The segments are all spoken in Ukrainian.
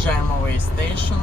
Заїжджаємо вейстейшн.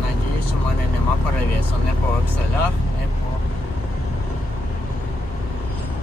Надіюсь, у мене нема перевісу не по акселях, не по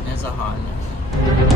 не загальних.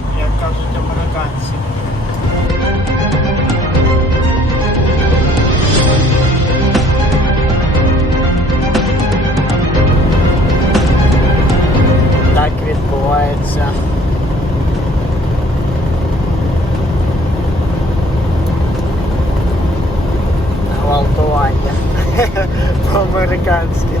По-американськи.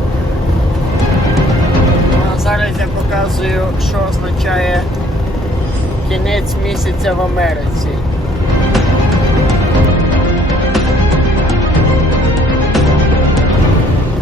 Ну, а зараз я показую, що означає кінець місяця в Америці.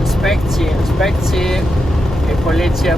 Інспекції, інспекції, і поліція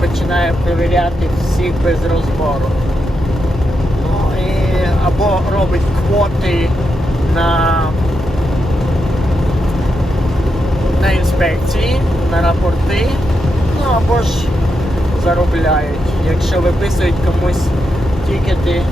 починає перевіряти всіх без розбору. Ну і або робить квоти на, на інспекції, на рапорти, ну або ж заробляють, якщо виписують комусь тікети.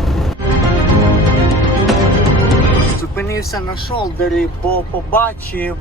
Зупинився на шолдері, бо побачив,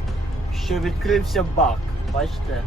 що відкрився бак. Бачите?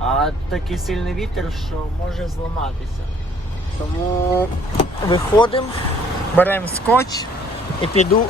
А такий сильний вітер, що може зламатися. Тому виходимо, беремо скотч і піду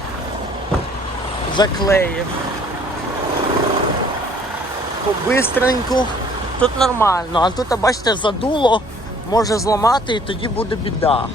заклеїв. Побистреньку. Тут нормально, а тут, бачите, задуло, може зламати і тоді буде біда.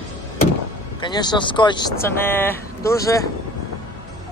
Звісно, скотч це не дуже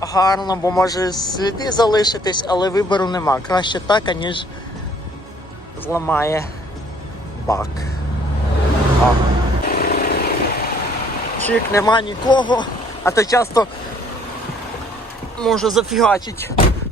гарно, бо може сліди залишитись, але вибору нема. Краще так, ніж зламає бак. О. Чик, нема нікого, а то часто може зафігачить.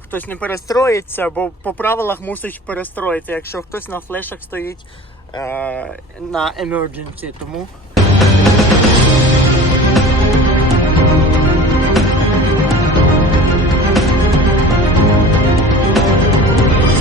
Хтось не перестроїться, бо по правилах мусить перестроїти, якщо хтось на флешах стоїть е, на emergency, тому.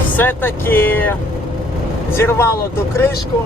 Все-таки зірвало ту кришку,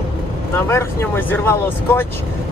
на верхньому зірвало скотч.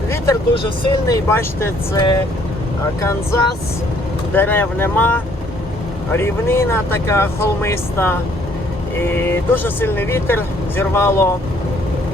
Вітер дуже сильний, бачите, це Канзас, дерев нема, рівнина така холмиста. І дуже сильний вітер зірвало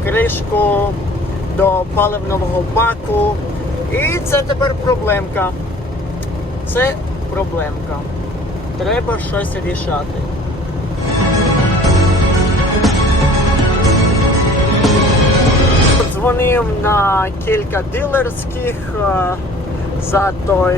кришку до паливного баку. І це тепер проблемка. Це проблемка. Треба щось рішати. Дзвонив на кілька дилерських е, за той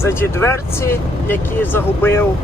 за ті дверці, які загубив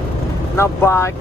на бак.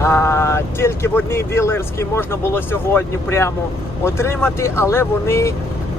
А, тільки в одній дилерській можна було сьогодні прямо отримати, але вони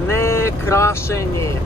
не крашені.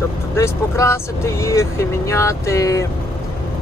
Тобто десь покрасити їх і міняти,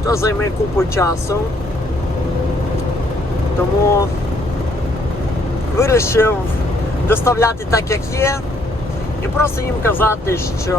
то займе купу часу. Тому вирішив доставляти так, як є, і просто їм казати, що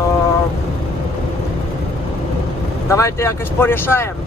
давайте якось порішаємо.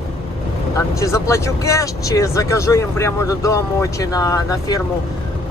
Там, чи заплачу кеш, чи закажу їм прямо додому, чи на, на фірму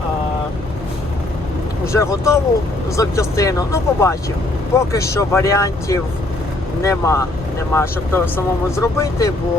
а, вже готову запчастину. Ну, побачимо. Поки що варіантів нема. Нема, щоб то самому зробити, бо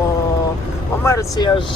в Америці я ж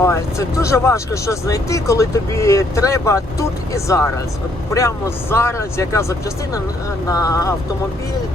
Ой, це дуже важко щось знайти, коли тобі треба тут і зараз. От прямо зараз, яка запчастина на- автомобіль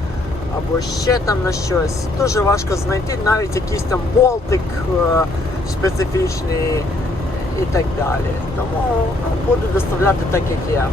або ще там на щось. Дуже важко знайти навіть якийсь там болтик е, специфічний і так далі. Тому ну, буду доставляти так, як я.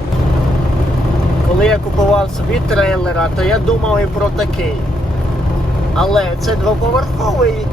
Коли я купував собі трейлера, то я думав і про такий. Але це двоповерховий.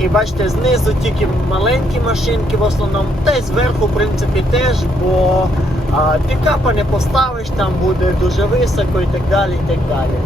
І бачите, знизу тільки маленькі машинки в основному, та й зверху, в принципі, теж, бо а, пікапа не поставиш, там буде дуже високо і так далі. і так далі.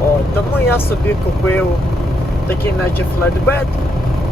От, тому я собі купив такий, наче флетбед.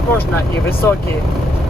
Можна і високі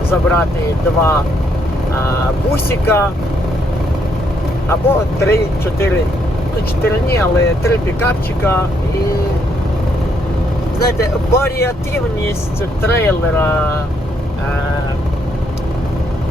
забрати два а, бусика, або три-чотири, ну чотири ні, але три пікапчика і знаєте, варіативність трейлера е,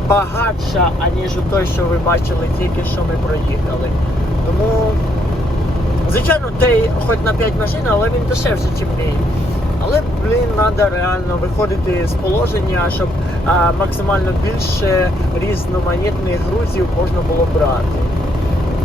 багатша, аніж той, що ви бачили тільки що ми проїхали. Тому, звичайно, той хоч на 5 машин, але він дешевший, ніж мій. Але, блін, треба реально виходити з положення, щоб а, максимально більше різноманітних грузів можна було брати.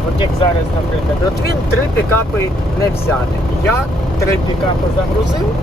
От як зараз, наприклад, от він три пікапи не взяти. Я три пікапи загрузив,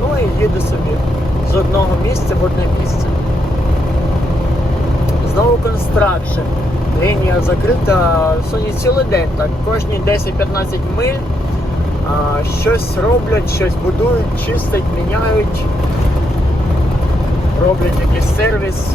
ну і їду собі з одного місця в одне місце. Знову констракшн. Лінія закрита сьогодні цілий день, так, кожні 10-15 миль а, щось роблять, щось будують, чистять, міняють, роблять якийсь сервіс.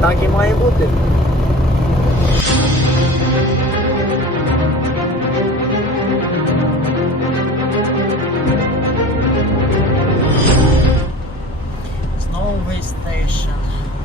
Так і має бути.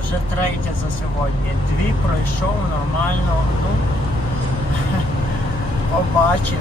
Вже третє за сьогодні. Дві пройшов нормально. Ну, побачимо.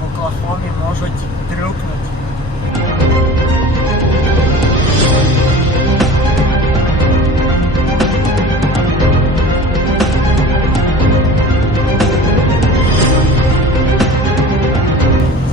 В Оклахомі можуть трюкнути.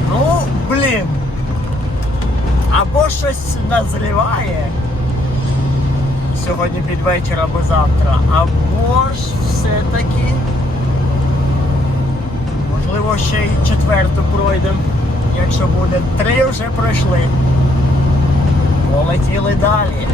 Ну, блін. Або щось назріває Сьогодні під вечір або завтра, або ж все-таки можливо ще й четверту пройдемо, якщо буде. Три вже пройшли. Полетіли далі.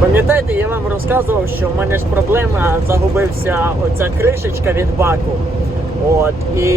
Пам'ятаєте, я вам розказував, що в мене ж проблема загубився оця кришечка від баку. От, і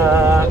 е,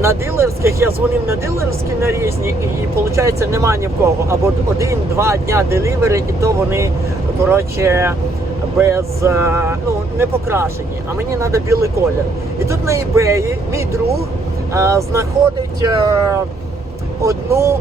на дилерських я дзвонив на дилерські на різні, і виходить немає ні в кого. Або один-два дня делівери, і то вони коротше без е, ну не покрашені. А мені треба білий колір. І тут на eBay мій друг е, знаходить е, одну.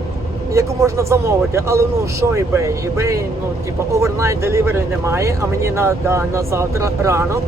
Яку можна замовити, але ну що eBay? eBay, ну типу overnight delivery немає, а мені треба на завтра ранок.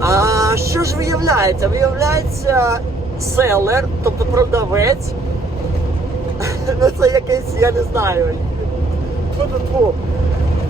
А що ж виявляється? Виявляється селер, тобто продавець. Ну це якийсь, я не знаю. Фу-фу-фу.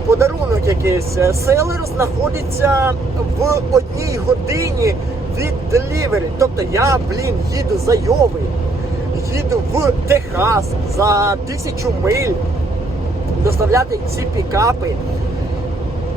Подарунок якийсь. Селер знаходиться в одній годині від делівері. Тобто я, блін, їду за Йови, їду в Техас за тисячу миль доставляти ці пікапи.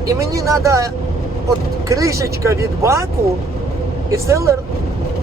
І мені треба от кришечка від баку, і селер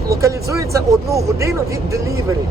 локалізується одну годину від делівері.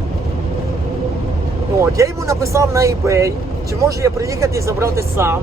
От, я йому написав на eBay, чи можу я приїхати і забрати сам.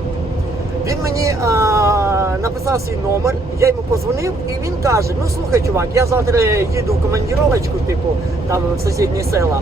Він мені а, написав свій номер, я йому позвонив, і він каже: ну слухай, чувак, я завтра їду в командіровочку, типу, там в сусідні села.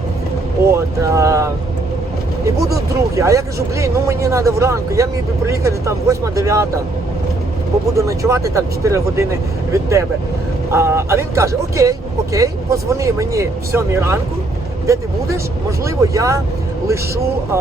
От, а, і буду другі. А я кажу, блін, ну мені треба вранку, я міг би приїхати там 8-9 бо буду ночувати там 4 години від тебе. А, а він каже: Окей, окей, позвони мені в 7 ранку, де ти будеш. Можливо, я лишу а,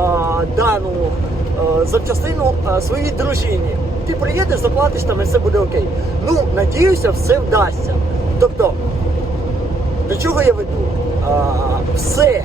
дану а, запчастину а, своїй дружині. Ти приїдеш, заплатиш там і все буде окей. Ну, надіюся, все вдасться. Тобто, до чого я веду? А, все.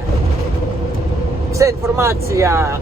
Вся інформація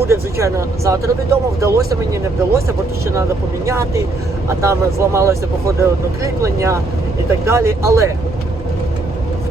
буде, звичайно, завтра відомо. Вдалося мені, не вдалося, бо тут ще треба поміняти, а там зламалося, походу, одне кріплення і так далі. Але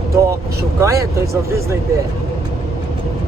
хто шукає, той завжди знайде.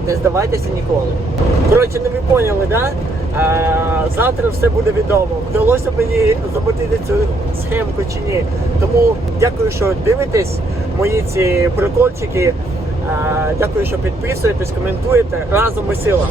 Не здавайтеся ніколи. Коротше, не ви поняли, да? А, завтра все буде відомо. Вдалося мені замотити цю схемку чи ні. Тому дякую, що дивитесь мої ці прикольчики. А, дякую, що підписуєтесь, коментуєте. Разом ми сила.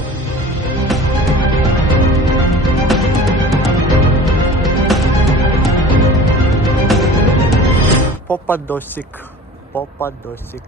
Попадосик. Попадосик.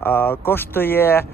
А, коштує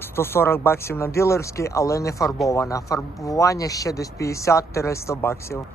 140 баксів на дилерській, але не фарбована. Фарбування ще десь 50-100 баксів.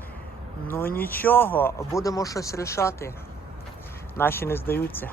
Ну нічого, будемо щось рішати. Наші не здаються.